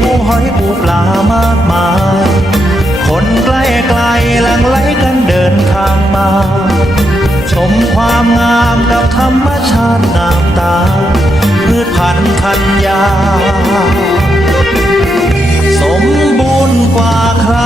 กุ้งหอยปลามากมาย คนใกล้ไกลๆหลังไหลกันเดินทางมา ชมความงามกับธรรมชาติงามตา พืชพันธุ์ธัญญา สมบูรณ์กว่าใคร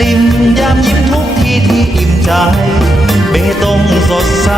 ลิมยามยิ้มทุกทีที่อิ่มใจ เบตงสดใส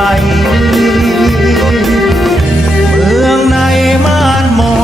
เมืองในม่านมอ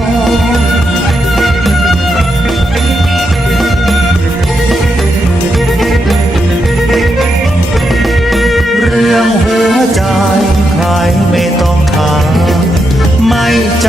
งเรื่องหัวใจใครไม่ต้องถามไม่ใจ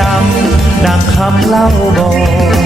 ดำดังคำเล่าบอก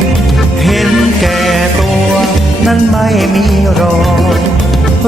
ม่มีรอ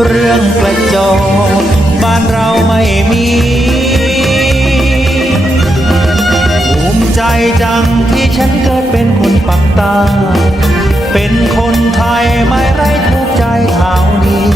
เรื่องกระจอกบ้านเราไม่มีภูมิใจจังที่ฉันเกิดเป็นคนปักตา เป็นคนไทยไม่ไร้ทุกใจเท่านี้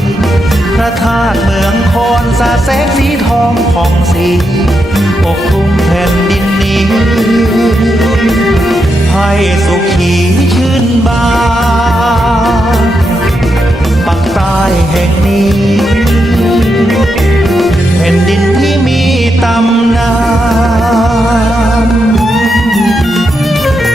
พระธาตุเมืองคอนสาแสงสีทองผ่องสีปกคลุมแผ่นดินนี้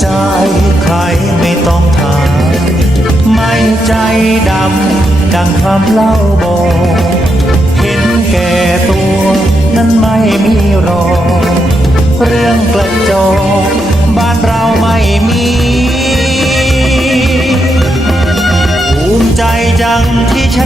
ใจใครไม่ต้องถามไม่ใจดำดังคำเล่าบอก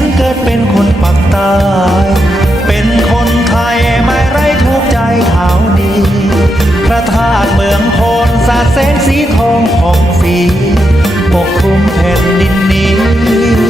นเกิดเป็นคนปักใต้เป็นคนไทยไม่ไร้ทุกข์ใจขาวนี้พระธาตุเมืองโพนสาดแสงสีทองของสีปกคลุมแผ่นดินนี้